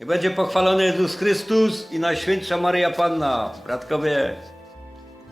I będzie pochwalony Jezus Chrystus i Najświętsza Maryja Panna. Bratkowie,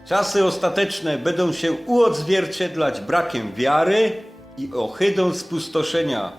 czasy ostateczne będą się uodzwierciedlać brakiem wiary i ohydą spustoszenia.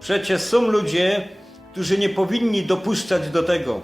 Przecież są ludzie, którzy nie powinni dopuszczać do tego,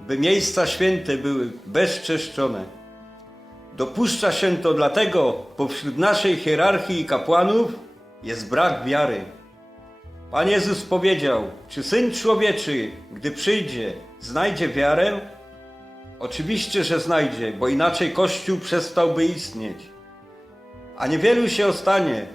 by miejsca święte były bezczeszczone. Dopuszcza się to dlatego, bo wśród naszej hierarchii kapłanów jest brak wiary. Pan Jezus powiedział: Czy syn człowieczy, gdy przyjdzie, znajdzie wiarę? Oczywiście, że znajdzie, bo inaczej Kościół przestałby istnieć. A niewielu się ostanie.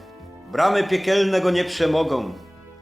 Bramy piekielne go nie przemogą.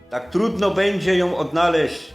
Tak trudno będzie ją odnaleźć.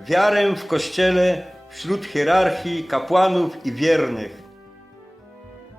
Wiarę w Kościele wśród hierarchii, kapłanów i wiernych.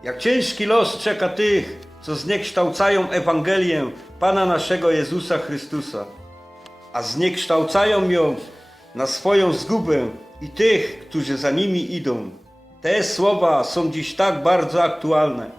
Jak ciężki los czeka tych, co zniekształcają Ewangelię Pana naszego Jezusa Chrystusa, a zniekształcają ją na swoją zgubę i tych, którzy za nimi idą. Te słowa są dziś tak bardzo aktualne.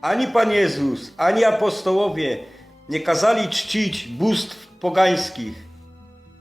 Ani Pan Jezus, ani apostołowie nie kazali czcić bóstw pogańskich.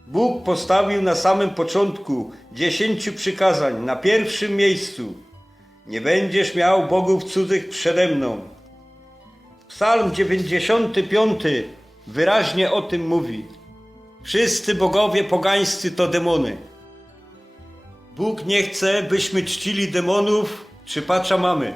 Bóg postawił na samym początku dziesięciu przykazań na pierwszym miejscu. Nie będziesz miał bogów cudzych przede mną. Psalm 95 wyraźnie o tym mówi. Wszyscy bogowie pogańscy to demony. Bóg nie chce, byśmy czcili demonów czy pacza mamy.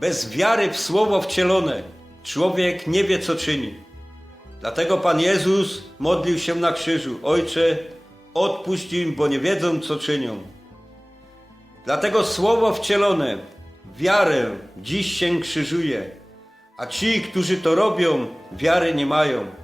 Bez wiary w słowo wcielone człowiek nie wie, co czyni. Dlatego Pan Jezus modlił się na krzyżu: Ojcze, odpuść im, bo nie wiedzą, co czynią. Dlatego słowo wcielone, wiarę dziś się krzyżuje, a ci, którzy to robią, wiary nie mają.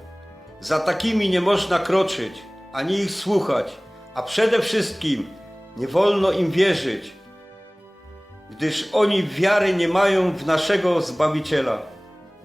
Za takimi nie można kroczyć, ani ich słuchać, a przede wszystkim nie wolno im wierzyć, gdyż oni wiary nie mają w naszego Zbawiciela.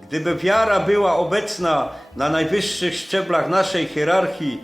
Gdyby wiara była obecna na najwyższych szczeblach naszej hierarchii,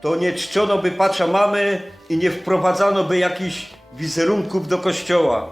to nie czczono by pacza mamy i nie wprowadzano by jakichś wizerunków do kościoła,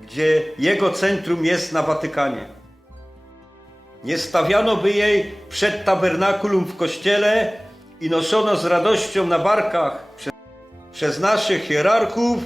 gdzie jego centrum jest na Watykanie. Nie stawiano by jej przed tabernakulum w kościele i noszono z radością na barkach przez, naszych hierarchów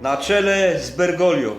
na czele z Bergolią.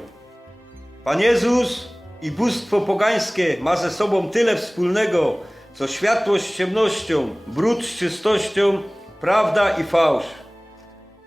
Pan Jezus i bóstwo pogańskie ma ze sobą tyle wspólnego, co światło z ciemnością, brud z czystością, prawda i fałsz.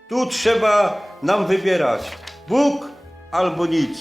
Tu trzeba nam wybierać Bóg albo nic.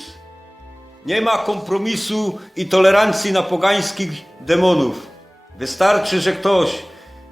Nie ma kompromisu i tolerancji na pogańskich demonów. Wystarczy, że ktoś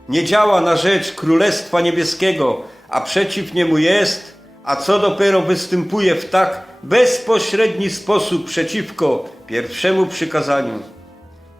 nie działa na rzecz Królestwa Niebieskiego, a przeciw niemu jest, a co dopiero występuje w tak bezpośredni sposób przeciwko pierwszemu przykazaniu.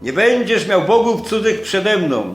Nie będziesz miał bogów cudzych przede mną.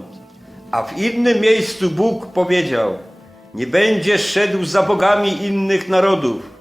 A w innym miejscu Bóg powiedział: Nie będziesz szedł za bogami innych narodów.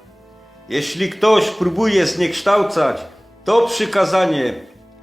Jeśli ktoś próbuje zniekształcać to przykazanie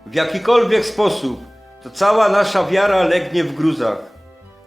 w jakikolwiek sposób, to cała nasza wiara legnie w gruzach.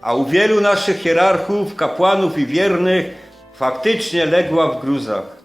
A u wielu naszych hierarchów, kapłanów i wiernych faktycznie legła w gruzach.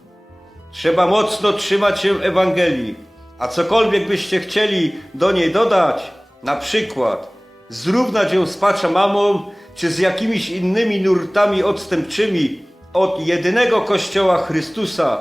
Trzeba mocno trzymać się Ewangelii, a cokolwiek byście chcieli do niej dodać, na przykład zrównać ją z pacza mamą, czy z jakimiś innymi nurtami odstępczymi od jedynego Kościoła Chrystusa,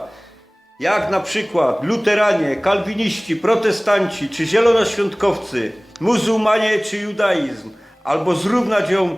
jak na przykład luteranie, kalwiniści, protestanci czy zielonoświątkowcy, muzułmanie czy judaizm, albo zrównać ją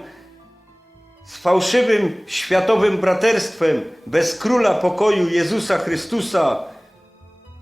z fałszywym światowym braterstwem bez króla pokoju Jezusa Chrystusa,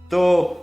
to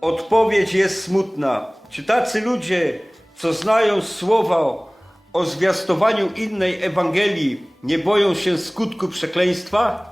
odpowiedź jest smutna. Czy tacy ludzie, co znają słowa o zwiastowaniu innej Ewangelii, nie boją się skutku przekleństwa?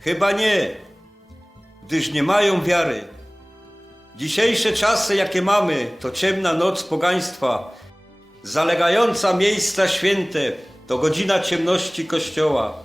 Chyba nie, gdyż nie mają wiary. Dzisiejsze czasy, jakie mamy, to ciemna noc pogaństwa, zalegająca miejsca święte, to godzina ciemności Kościoła,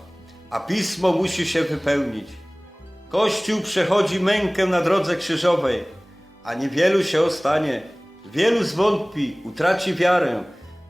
a Pismo musi się wypełnić. Kościół przechodzi mękę na drodze krzyżowej, a niewielu się ostanie. Wielu zwątpi, utraci wiarę,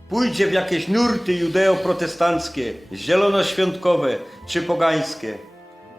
pójdzie w jakieś nurty judeo-protestanckie, zielonoświątkowe czy pogańskie,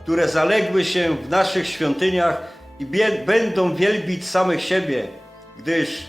które zaległy się w naszych świątyniach i będą wielbić samych siebie, gdyż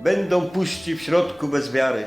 będą puści w środku bez wiary.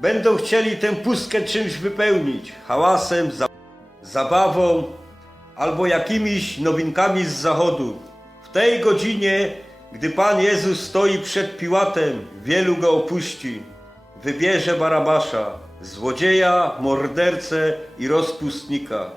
Będą chcieli tę pustkę czymś wypełnić hałasem, za zabawą albo jakimiś nowinkami z zachodu. W tej godzinie, gdy Pan Jezus stoi przed Piłatem, wielu go opuści. Wybierze Barabasza, złodzieja, mordercę i rozpustnika.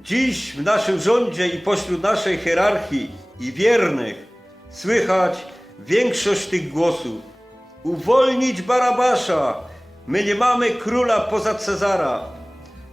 Dziś w naszym rządzie i pośród naszej hierarchii i wiernych słychać większość tych głosów. Uwolnić Barabasza! My nie mamy króla poza Cezara,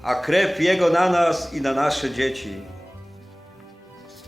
a krew jego na nas i na nasze dzieci.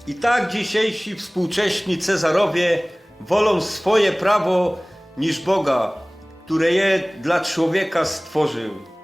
I tak dzisiejsi współcześni Cezarowie wolą swoje prawo niż Boga, które je dla człowieka stworzył.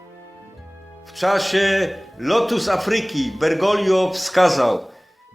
W czasie lotu z Afryki Bergoglio wskazał,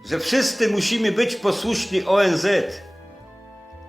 że wszyscy musimy być posłuszni ONZ,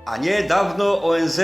a nie dawno ONZ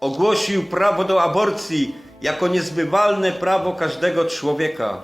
ogłosił prawo do aborcji jako niezbywalne prawo każdego człowieka.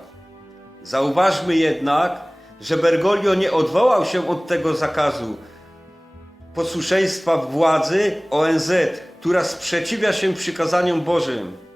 Zauważmy jednak, że Bergoglio nie odwołał się od tego zakazu posłuszeństwa władzy ONZ, która sprzeciwia się przykazaniom Bożym.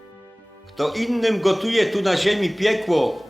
Kto innym gotuje tu na ziemi piekło,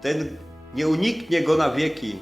ten nie uniknie go na wieki.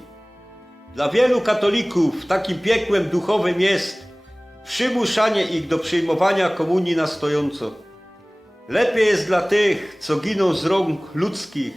Dla wielu katolików takim piekłem duchowym jest przymuszanie ich do przyjmowania komunii na stojąco. Lepiej jest dla tych, co giną z rąk ludzkich,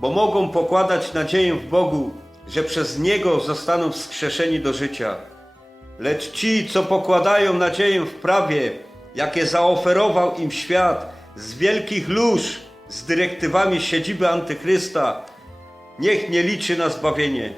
bo mogą pokładać nadzieję w Bogu, że przez Niego zostaną wskrzeszeni do życia. Lecz ci, co pokładają nadzieję w prawie, jakie zaoferował im świat z wielkich lóż, z dyrektywami siedziby Antychrysta, niech nie liczy na zbawienie.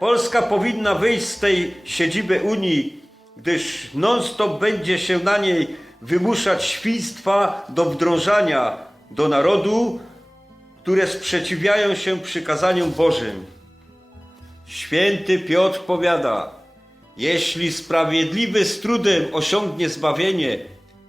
Polska powinna wyjść z tej siedziby Unii, gdyż non-stop będzie się na niej wymuszać świństwa do wdrążania do narodu, które sprzeciwiają się przykazaniom Bożym. Święty Piotr powiada, jeśli sprawiedliwy z trudem osiągnie zbawienie,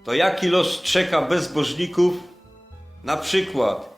to jaki los czeka bezbożników? Na przykład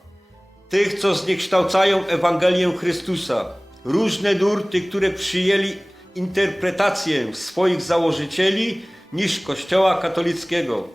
tych, co zniekształcają Ewangelię Chrystusa, różne nurty, które przyjęli interpretację swoich założycieli niż Kościoła katolickiego.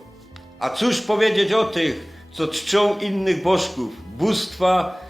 A cóż powiedzieć o tych, co czczą innych bożków, bóstwa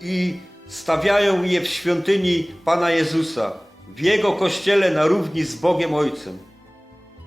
i stawiają je w świątyni Pana Jezusa, w Jego Kościele na równi z Bogiem Ojcem.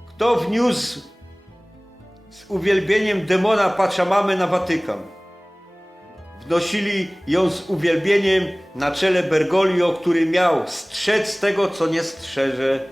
Kto wniósł z uwielbieniem demona Pachamamy na Watykan? Wnosili ją z uwielbieniem na czele Bergoglio, który miał strzec tego, co nie strzeże.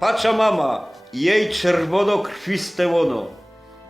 Pachamama i jej czerwono-krwiste łono.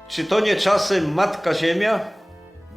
Czy to nie czasem Matka Ziemia?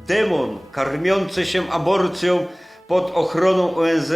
Demon karmiący się aborcją pod ochroną ONZ,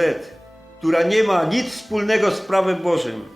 która nie ma nic wspólnego z prawem Bożym.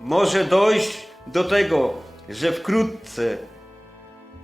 Może dojść do tego, że wkrótce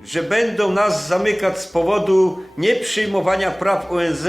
że będą nas zamykać z powodu nieprzyjmowania praw ONZ,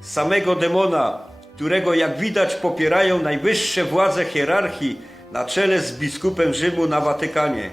samego demona, którego jak widać popierają najwyższe władze hierarchii na czele z biskupem Rzymu na Watykanie.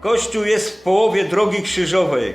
Kościół jest w połowie drogi krzyżowej.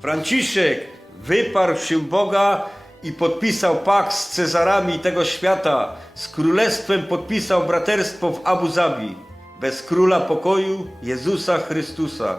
Franciszek wyparł się Boga i podpisał pakt z Cezarami tego świata. Z królestwem podpisał braterstwo w Abu Zabi bez króla pokoju Jezusa Chrystusa.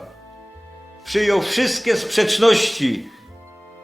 Przyjął wszystkie sprzeczności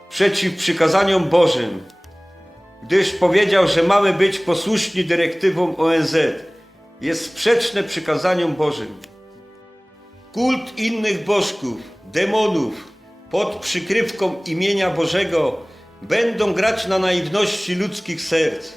przeciw przykazaniom Bożym, gdyż powiedział, że mamy być posłuszni dyrektywom ONZ. Jest sprzeczne przykazaniom Bożym. Kult innych bożków, demonów pod przykrywką imienia Bożego będą grać na naiwności ludzkich serc.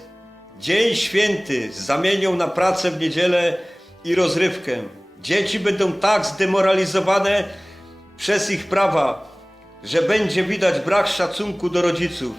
Dzień święty zamienią na pracę w niedzielę i rozrywkę. Dzieci będą tak zdemoralizowane przez ich prawa, że będzie widać brak szacunku do rodziców.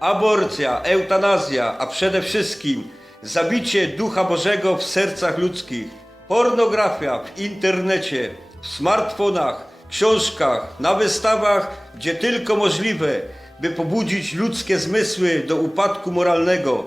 Aborcja, eutanazja, a przede wszystkim zabicie Ducha Bożego w sercach ludzkich. Pornografia w internecie, w smartfonach, książkach, na wystawach, gdzie tylko możliwe, by pobudzić ludzkie zmysły do upadku moralnego.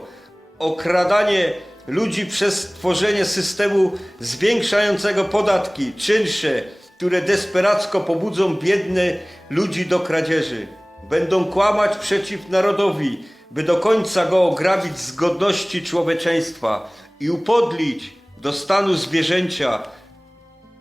Okradanie ludzi przez tworzenie systemu zwiększającego podatki, czynsze, które desperacko pobudzą biedne ludzi do kradzieży. Będą kłamać przeciw narodowi, by do końca go ograbić z godności człowieczeństwa i upodlić do stanu zwierzęcia,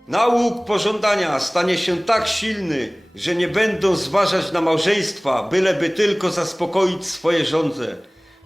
Nauk pożądania stanie się tak silny, że nie będą zważać na małżeństwa, byleby tylko zaspokoić swoje żądze.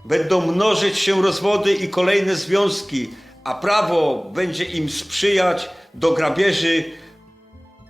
Będą mnożyć się rozwody i kolejne związki, a prawo będzie im sprzyjać do grabieży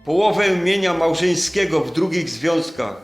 połowę mienia małżeńskiego w drugich związkach.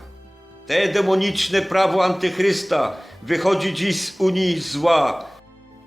Te demoniczne prawo antychrysta wychodzi dziś z Unii zła,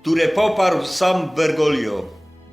które poparł sam Bergoglio.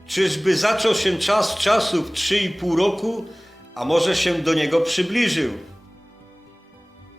Czyżby zaczął się czas czasów 3,5 roku, a może się do niego przybliżył?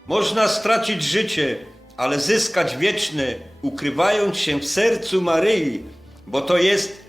Można stracić życie, ale zyskać wieczne, ukrywając się w sercu Maryi, bo to jest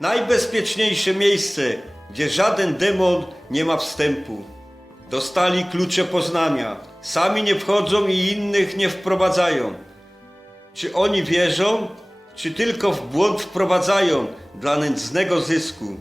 najbezpieczniejsze miejsce, gdzie żaden demon nie ma wstępu. Dostali klucze poznania, sami nie wchodzą i innych nie wprowadzają. Czy oni wierzą, czy tylko w błąd wprowadzają dla nędznego zysku?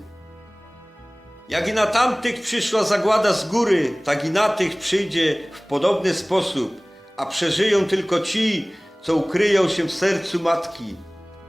Jak i na tamtych przyszła zagłada z góry, tak i na tych przyjdzie w podobny sposób, a przeżyją tylko ci, co ukryją się w sercu matki.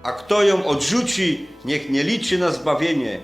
A kto ją odrzuci, niech nie liczy na zbawienie.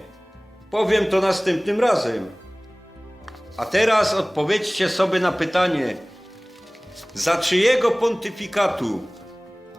Powiem to następnym razem. A teraz odpowiedzcie sobie na pytanie: za czyjego pontyfikatu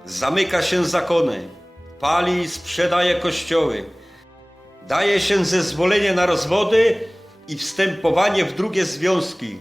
zamyka się zakony, pali i sprzedaje kościoły, daje się zezwolenie na rozwody i wstępowanie w drugie związki.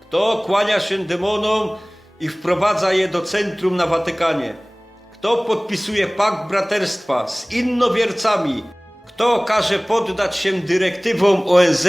Kto kłania się demonom i wprowadza je do centrum na Watykanie? Kto podpisuje pakt braterstwa z innowiercami? Kto każe poddać się dyrektywom ONZ,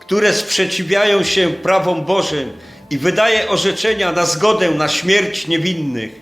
które sprzeciwiają się prawom Bożym i wydaje orzeczenia na zgodę na śmierć niewinnych?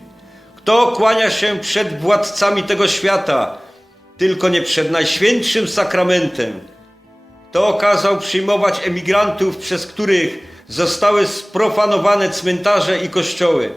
Kto kłania się przed władcami tego świata, tylko nie przed Najświętszym Sakramentem? Kto kazał przyjmować emigrantów, przez których zostały sprofanowane cmentarze i kościoły?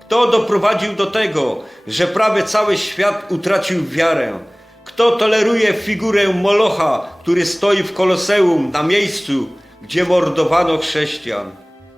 Kto doprowadził do tego, że prawie cały świat utracił wiarę? Kto toleruje figurę Molocha, który stoi w Koloseum na miejscu, gdzie mordowano chrześcijan?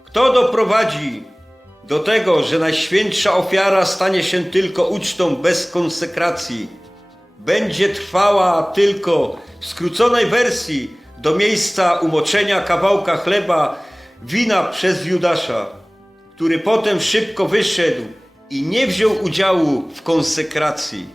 Kto doprowadzi do tego, że najświętsza ofiara stanie się tylko ucztą bez konsekracji? Będzie trwała tylko w skróconej wersji do miejsca umoczenia kawałka chleba wina przez Judasza, który potem szybko wyszedł i nie wziął udziału w konsekracji.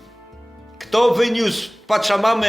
Kto wyniósł Paczamamę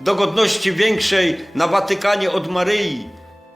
do godności większej na Watykanie od Maryi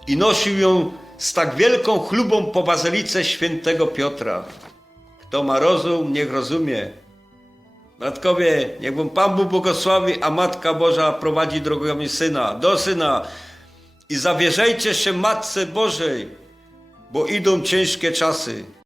i nosił ją z tak wielką chlubą po bazylice świętego Piotra? Kto ma rozum, niech rozumie. Bratkowie, niech wam Pan Bóg błogosławi, a Matka Boża prowadzi drogami Syna, do Syna. I zawierzajcie się Matce Bożej, bo idą ciężkie czasy.